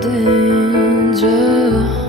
danger.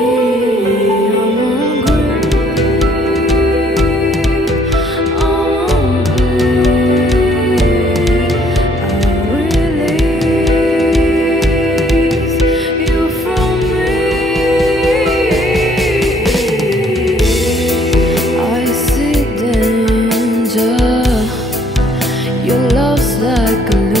love's like a